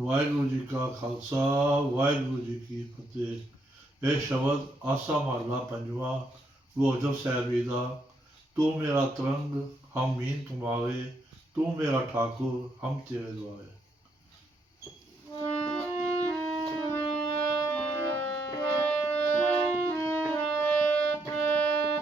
ਵਾਹਿਗੁਰੂ ਜੀ ਕਾ ਖਾਲਸਾ ਵਾਹਿਗੁਰੂ ਜੀ ਕੀ ਫਤਿਹ ਇਹ ਸ਼ਬਦ ਆਸਾ ਮਹਲਾ ਪੰਜਵਾ ਗੋਜਰ ਸਾਹਿਬ ਜੀ ਦਾ ਤੂੰ ਮੇਰਾ ਤਰੰਗ ਹਮ ਮੀਨ ਤੁਮਾਰੇ ਤੂੰ ਮੇਰਾ ਠਾਕੁਰ ਹਮ ਤੇਰੇ ਦੁਆਰੇ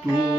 ਤੂੰ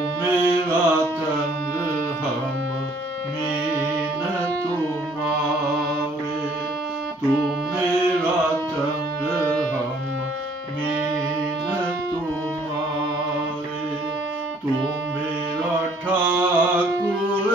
तू मेरा ठाकुर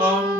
हम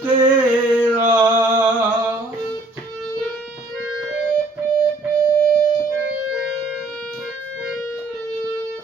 तेरा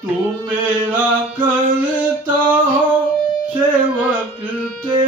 तू मेरा करता हो सेवक तेरा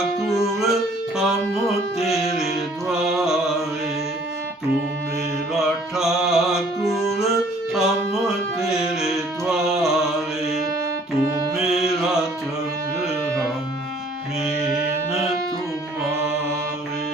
ठाकुर हम तेरे द्वारे तू मेरा ठाकुर हम तेरे द्वारे तू मेरा चंद्र हम मीन तुम्हारे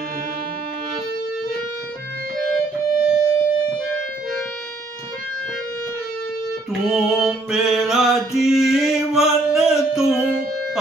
तू मेरा जीवन तू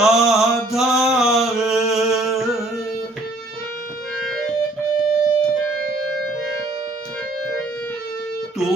आ तू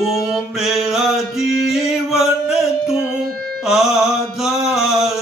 मेरा जीवन तू आधार,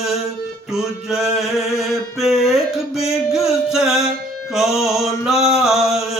तुझे पेक बिग से कौलार,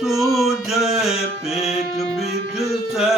तुझे पेक बिग से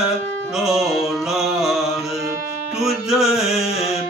कौलार, तुझे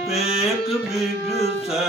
पेक बिग से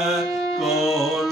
कौलार।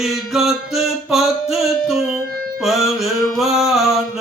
ਮੇਰੀ ਗਤ ਪਤ ਤੂੰ ਪਰਵਾਨ।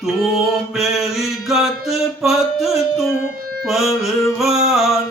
ਤੂੰ ਮੇਰੀ ਗਤ ਪਤ ਤੂੰ ਪਰਵਾਨ।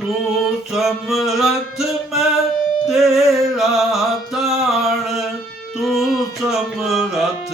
ਤੂੰ ਸਮਰਥ ਮੈਂ ਤੇਰਾ ਤਾਣ। ਤੂੰ ਸਮਰਥ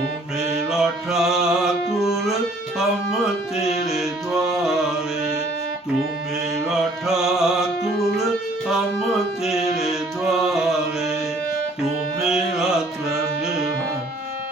ਤੂੰ ਮੇਰਾ ਠਾਕੁਰ, ਹਮ ਤੇਰੇ ਦੁਆਰੇ ਤੂੰ ਮੇਰਾ ਠਾਕੁਰ, ਹਮ ਤੇਰੇ ਦੁਆਰੇ ਤੂੰ ਮੇਰਾ ਤਰੰਗ ਹਮ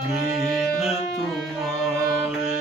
ਬੀਨ ਤੁਮਾਰੇ।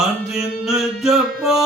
ਅੰਦਿਨ ਜਪੋ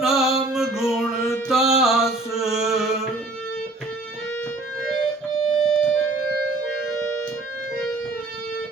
ਨਾਮ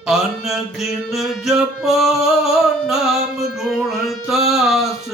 ਅਨ ਦਿਨ ਜਪੋ, ਨਾਮ ਗੁਣ ਤਾਸ।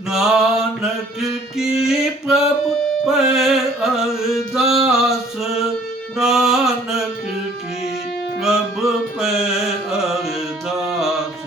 ਨਾਨਕ ਕੀ ਪ੍ਰਭ ਪੈ ਅਰਦਾਸ। ਨਾਨਕ ਕੀ ਪ੍ਰਭ ਪੈ ਅਰਦਾਸ।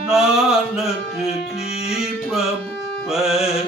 ਨਾਨਕ ਕੀ ਪ੍ਰਭ ਪੈ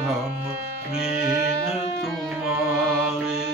ਹਮ ਵੀਨ ਤੁਮਾਰੇ,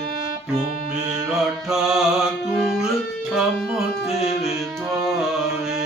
ਤੂੰ ਮੇਰਾ ਠਾਕੁਰ ਹਮ ਤੇਰੇ ਦੁਆਰੇ।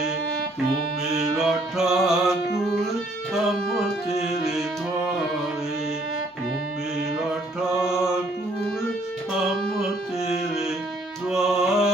ਤੂੰ ਮੇਰਾ ਠਾਕੁਰ ਹਮ ਤੇਰੇ ਦੁਆਰੇ। ਤੂੰ ਮੇਰਾ ਠਾਕੁਰ ਹਮ ਤੇਰੇ ਦੁਆਰੇ।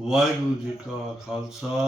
ਵਾਹਿਗੁਰੂ ਜੀ ਕਾ ਖਾਲਸਾ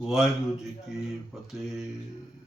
ਵਾਹਿਗੁਰੂ ਜੀ ਕੀ ਫਤਿਹ।